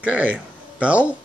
Okay, bell.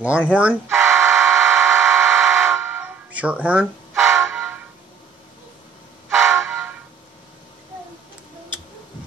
Longhorn. Shorthorn.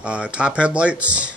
Uh, top headlights.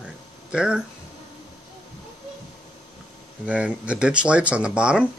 Right there. And then the ditch lights on the bottom.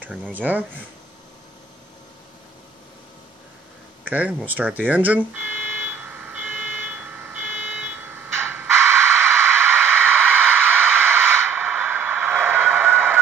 Turn those off. Okay, we'll start the engine.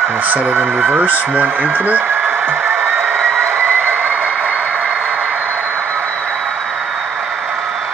I'll set it in reverse, one increment.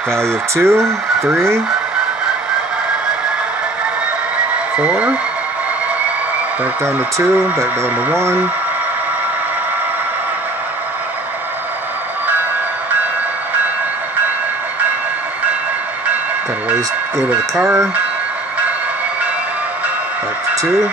Value of two, three, four, back down to two, back down to one. Got a ways go to the car. Back to two.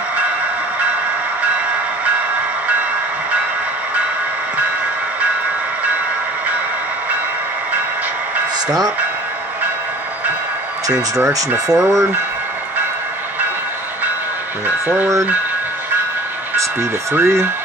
Stop. Change direction to forward. Bring it forward. Speed of three.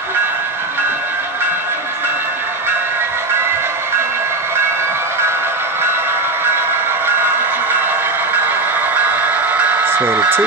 Slow to two.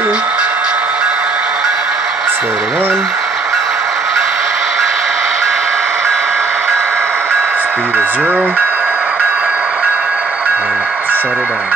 Slow to one. Speed of zero. And it down.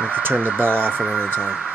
You can turn the bell off at any time.